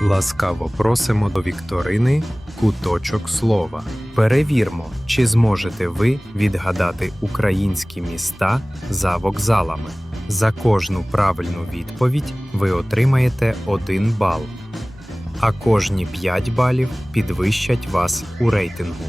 Ласкаво просимо до вікторини Куточок слова. Перевірмо, чи зможете ви відгадати українські міста за вокзалами. За кожну правильну відповідь ви отримаєте 1 бал, а кожні 5 балів підвищать вас у рейтингу.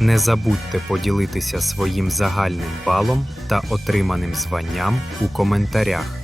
Не забудьте поділитися своїм загальним балом та отриманим званням у коментарях.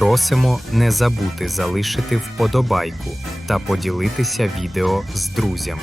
Просимо не забути залишити вподобайку та поділитися відео з друзями.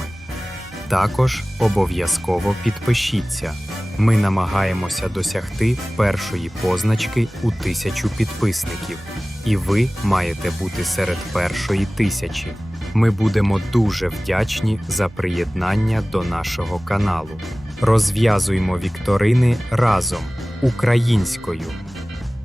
Також обов'язково підпишіться. Ми намагаємося досягти першої позначки у тисячу підписників, і ви маєте бути серед першої тисячі. Ми будемо дуже вдячні за приєднання до нашого каналу. Розв'язуємо вікторини разом українською.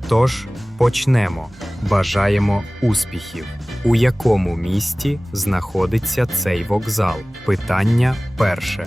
Тож почнемо. Бажаємо успіхів. У якому місті знаходиться цей вокзал? Питання перше.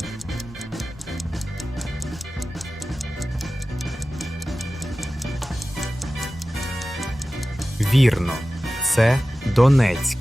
Вірно, це Донецьк.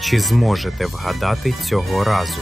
Чи зможете вгадати цього разу?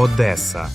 Одеса.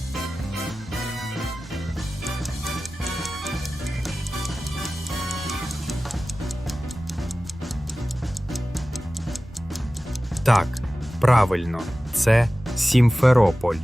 Так, правильно, це Сімферополь.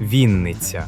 Вінниця.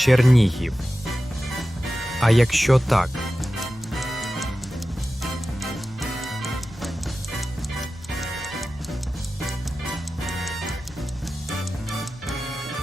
Чернігів. А якщо так?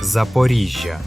Запоріжжя.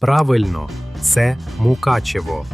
Правильно, це Мукачево.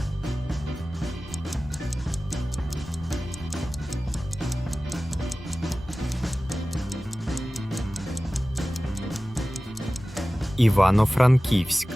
Івано-Франківськ.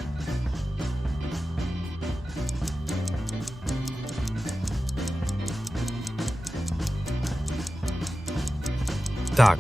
Так,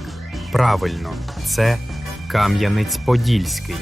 правильно, це Кам'янець-Подільський.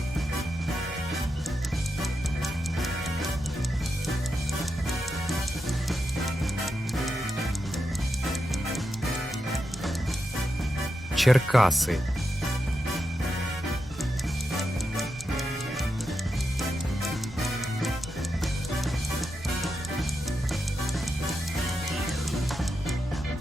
Черкаси.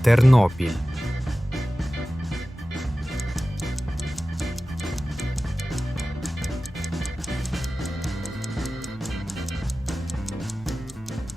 Тернопіль.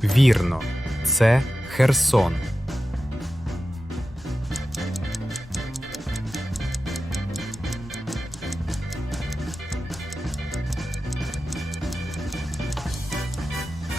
Вірно, це Херсон.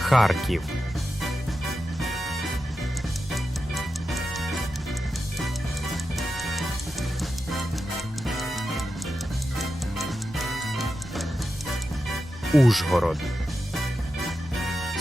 Харків. Ужгород.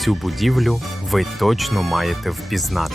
Цю будівлю ви точно маєте впізнати.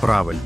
Правильно,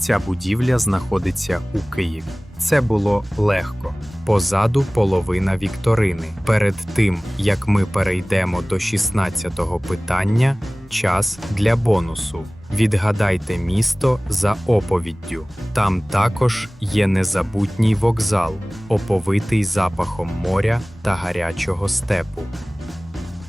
ця будівля знаходиться у Києві. Це було легко. Позаду половина вікторини. Перед тим як ми перейдемо до 16-го питання, час для бонусу. Відгадайте місто за оповіддю. Там також є незабутній вокзал, оповитий запахом моря та гарячого степу.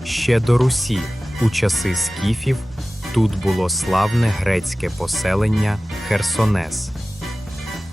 Ще до Русі, у часи скіфів, тут було славне грецьке поселення Херсонес.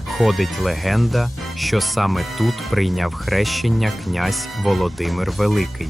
Ходить легенда, що саме тут прийняв хрещення князь Володимир Великий.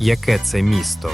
Яке це місто?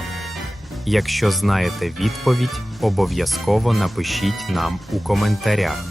Якщо знаєте відповідь, обов'язково напишіть нам у коментарях.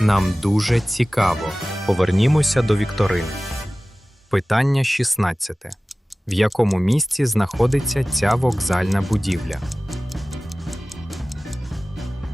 Нам дуже цікаво. Повернімося до вікторини. Питання 16. В якому місці знаходиться ця вокзальна будівля?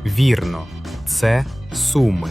Вірно, це Суми.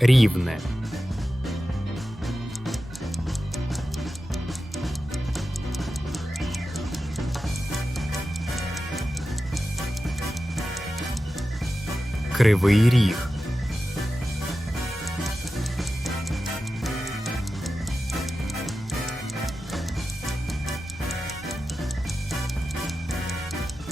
Рівне. Кривий ріг.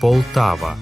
Полтава.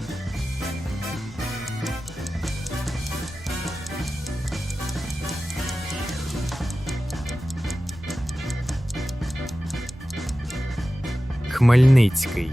Хмельницький.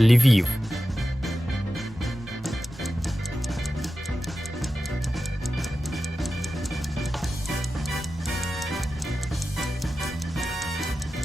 Львів.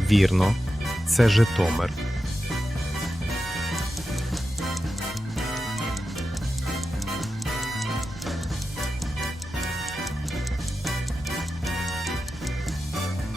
Вірно, це Житомир.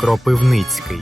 Кропивницький.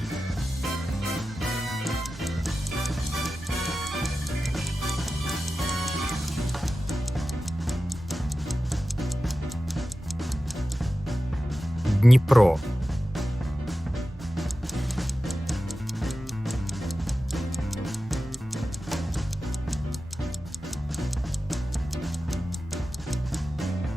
Дніпро.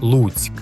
Луцьк.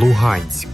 Луганськ.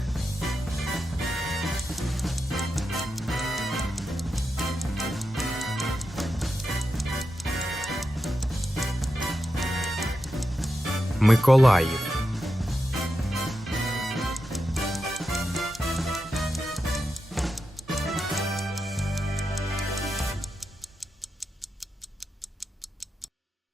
Миколаїв.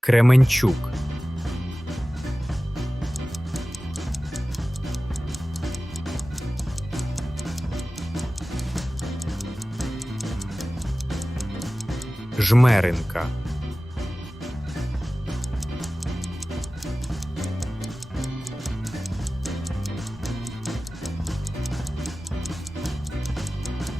Кременчук. Жмеринка.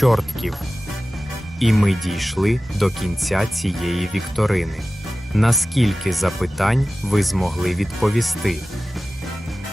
Чортків. І ми дійшли до кінця цієї вікторини. Наскільки запитань ви змогли відповісти?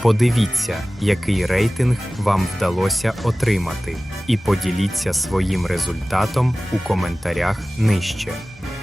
Подивіться, який рейтинг вам вдалося отримати, і поділіться своїм результатом у коментарях нижче.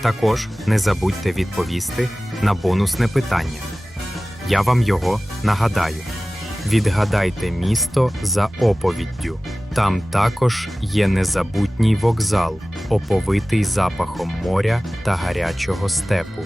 Також не забудьте відповісти на бонусне питання. Я вам його нагадаю. Відгадайте місто за оповіддю. Там також є незабутній вокзал, оповитий запахом моря та гарячого степу.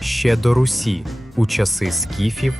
Ще до Русі, у часи скіфів,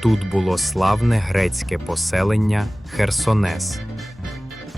тут було славне грецьке поселення Херсонес.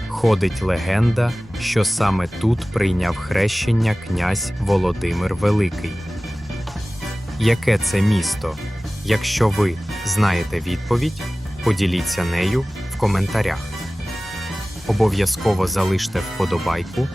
Ходить легенда, що саме тут прийняв хрещення князь Володимир Великий. Яке це місто? Якщо ви знаєте відповідь, поділіться нею в коментарях. Обов'язково залиште вподобайку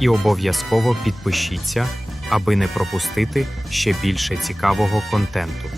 і обов'язково підпишіться, аби не пропустити ще більше цікавого контенту.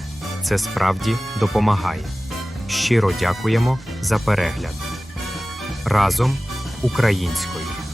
Це справді допомагає. Щиро дякуємо за перегляд. Разом українською.